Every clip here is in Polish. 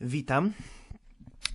Witam.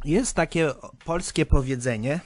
Jest takie polskie powiedzenie: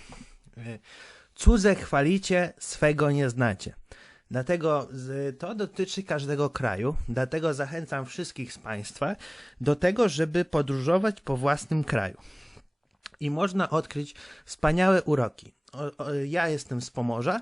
y, Cudze chwalicie, swego nie znacie. Dlatego to dotyczy każdego kraju, dlatego zachęcam wszystkich z Państwa do tego, żeby podróżować po własnym kraju. I można odkryć wspaniałe uroki. O, o, ja jestem z Pomorza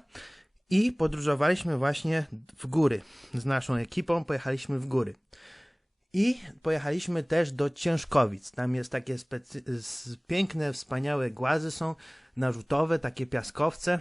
i podróżowaliśmy właśnie w góry. Z naszą ekipą pojechaliśmy w góry. I pojechaliśmy też do Ciężkowic. Tam jest takie piękne, wspaniałe głazy są narzutowe, takie piaskowce.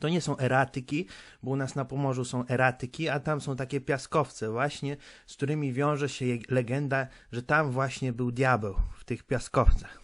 To nie są eratyki, bo u nas na Pomorzu są eratyki, a tam są takie piaskowce właśnie, z którymi wiąże się legenda, że tam właśnie był diabeł w tych piaskowcach.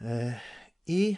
E, I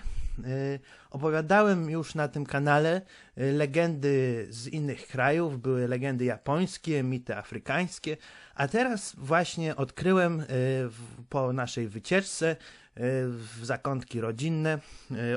opowiadałem już na tym kanale e, legendy z innych krajów, były legendy japońskie, mity afrykańskie, a teraz właśnie odkryłem w, po naszej wycieczce w zakątki rodzinne,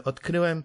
odkryłem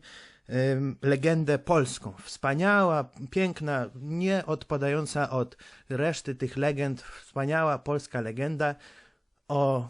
em, legendę polską. Wspaniała, piękna, nie odpadająca od reszty tych legend, wspaniała polska legenda o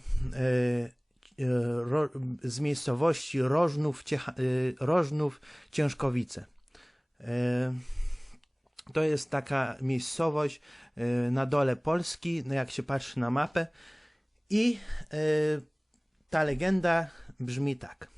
ro, z miejscowości Rożnów, Ciecha, e, Rożnów Ciężkowice. E, to jest taka miejscowość e, na dole Polski, no jak się patrzy na mapę. I e, ta legenda brzmi tak.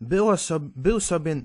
Było so, był sobie e,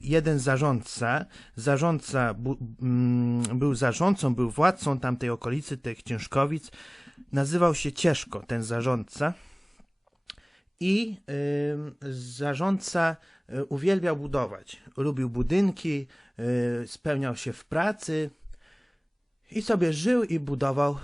jeden zarządca, zarządca mm, był zarządcą, był władcą tamtej okolicy, tych Ciężkowic. Nazywał się Cieszko, ten zarządca. I zarządca y, uwielbiał budować. Lubił budynki, y, spełniał się w pracy i sobie żył i budował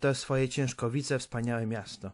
to swoje Ciężkowice, wspaniałe miasto.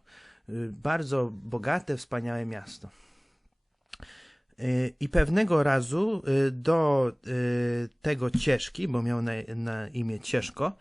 Bardzo bogate, wspaniałe miasto. I pewnego razu y, do y, tego Cieszki, bo miał na, na imię Cieszko,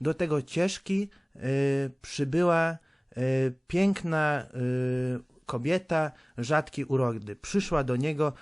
do tego Cieszki y, przybyła piękna kobieta rzadkiej urody. Przyszła do niego,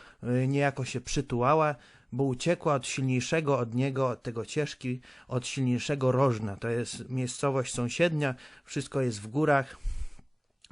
niejako się przytułała, bo uciekła od silniejszego od niego, od tego Cieszki, od silniejszego Rożna. To jest miejscowość sąsiednia, wszystko jest w górach.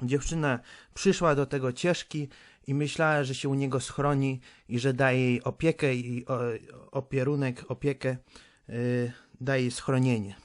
Dziewczyna przyszła do tego Cieszki i myślała, że się u niego schroni i że daje jej opiekę i opierunek, opiekę, y, daje jej schronienie.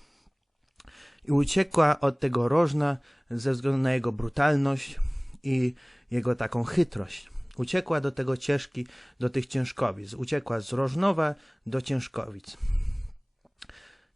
I uciekła od tego rożna ze względu na jego brutalność i jego taką chytrość. Uciekła do tego ciężki, do tych ciężkowic. Uciekła z Rożnowa do ciężkowic.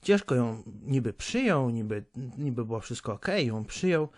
Ciężko ją niby przyjął, niby, niby było wszystko ok, ją przyjął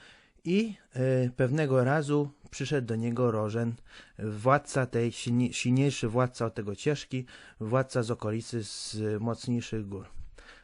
i e, pewnego razu przyszedł do niego Rożen, władca tej, silni, silniejszy władca od tego ciężki, władca z okolicy z mocniejszych gór.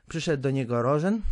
Przyszedł do niego Rożen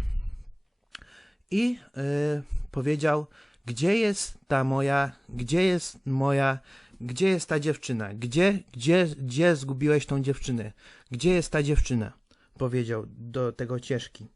i e, powiedział, gdzie jest ta moja, gdzie jest moja, gdzie jest ta dziewczyna, gdzie, gdzie, gdzie zgubiłeś tą dziewczynę, gdzie jest ta dziewczyna, powiedział do tego ciężki.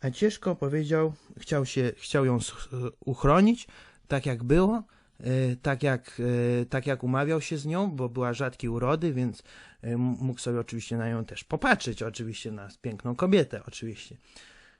A ciężko powiedział, chciał się, chciał ją sch- uchronić, tak jak było, e, tak jak, e, tak jak umawiał się z nią, bo była rzadkiej urody, więc e, mógł sobie oczywiście na nią też popatrzeć, oczywiście na piękną kobietę, oczywiście.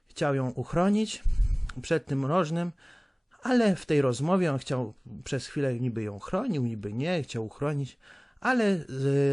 Chciał ją uchronić przed tym rożnym, ale w tej rozmowie on chciał przez chwilę niby ją chronił, niby nie, chciał uchronić, ale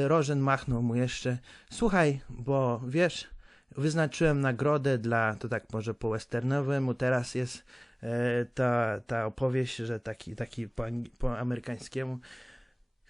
Rożen machnął mu jeszcze, słuchaj, bo wiesz, wyznaczyłem nagrodę dla, to tak może po westernowemu, teraz jest e, ta, ta opowieść, że taki, taki po, po amerykańskiemu,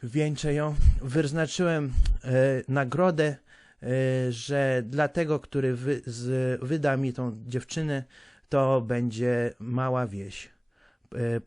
wieńczę ją, wyznaczyłem e, nagrodę, e, że dla tego, który wy, z, wyda mi tą dziewczynę, to będzie mała wieś.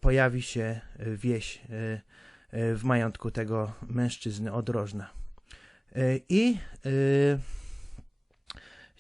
Pojawi się wieś w majątku tego mężczyzny odrożna. I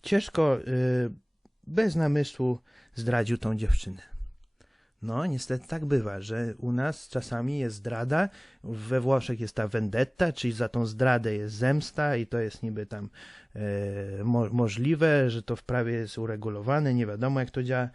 ciężko, e, bez namysłu zdradził tą dziewczynę. No, niestety tak bywa, że u nas czasami jest zdrada, we Włoszech jest ta vendetta, czyli za tą zdradę jest zemsta i to jest niby tam e, mo możliwe, że to w prawie jest uregulowane, nie wiadomo jak to działa.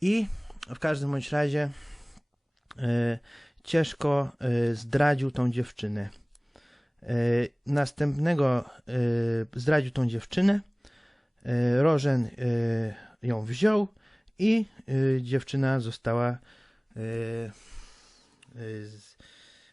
I w każdym bądź razie e, ciężko e, zdradził tą dziewczynę. E, następnego e, zdradził tą dziewczynę. E, Rożen e, ją wziął i y, dziewczyna została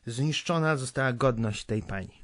zniszczona, została godność tej pani.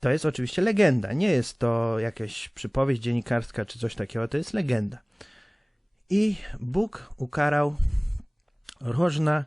To jest oczywiście legenda, nie jest to jakaś przypowieść dziennikarska czy coś takiego, to jest legenda. I Bóg ukarał Rożna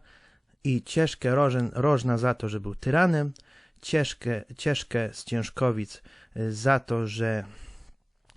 i Cieszkę Rożen, Rożna za to, że był tyranem, Cieszkę, Cieszkę z Ciężkowic za to, że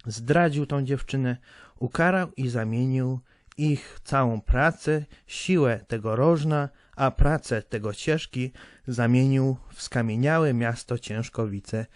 zdradził tą dziewczynę, ukarał i zamienił ich całą pracę, siłę tego Rożna, a pracę tego Cieszki zamienił w skamieniałe miasto Ciężkowice.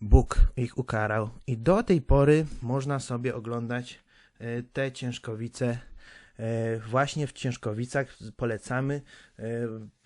Bóg ich ukarał i do tej pory można sobie oglądać e, te Ciężkowice e, właśnie w Ciężkowicach polecamy. E,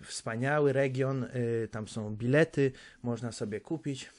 Wspaniały region, tam są bilety, można sobie kupić,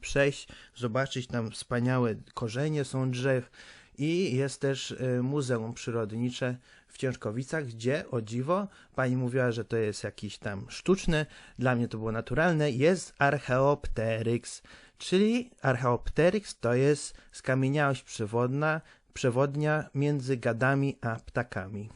przejść, zobaczyć tam wspaniałe korzenie są drzew i jest też e, Muzeum Przyrodnicze w Ciężkowicach, gdzie o dziwo, pani mówiła, że to jest jakiś tam sztuczne, dla mnie to było naturalne, jest Archaeopteryx, czyli Archaeopteryx to jest skamieniałość przewodna, przewodnia między gadami a ptakami.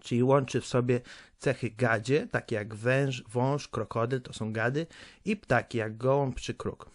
Czyli łączy w sobie cechy gadzie, takie jak węż, wąż, krokodyl, to są gady, i ptaki, jak gołąb czy kruk.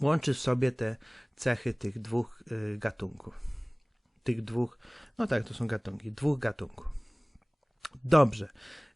Łączy w sobie te cechy tych dwóch y, gatunków. Tych dwóch, no tak, to są gatunki, dwóch gatunków. Dobrze,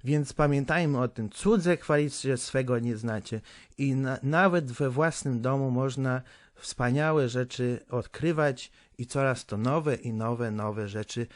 więc pamiętajmy o tym, cudze chwalić się swego nie znacie i na, nawet we własnym domu można wspaniałe rzeczy odkrywać i coraz to nowe i nowe, nowe rzeczy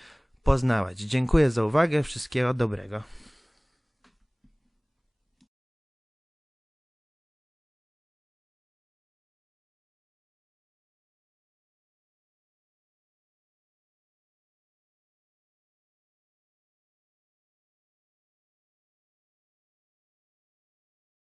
poznawać. Dziękuję za uwagę, wszystkiego dobrego.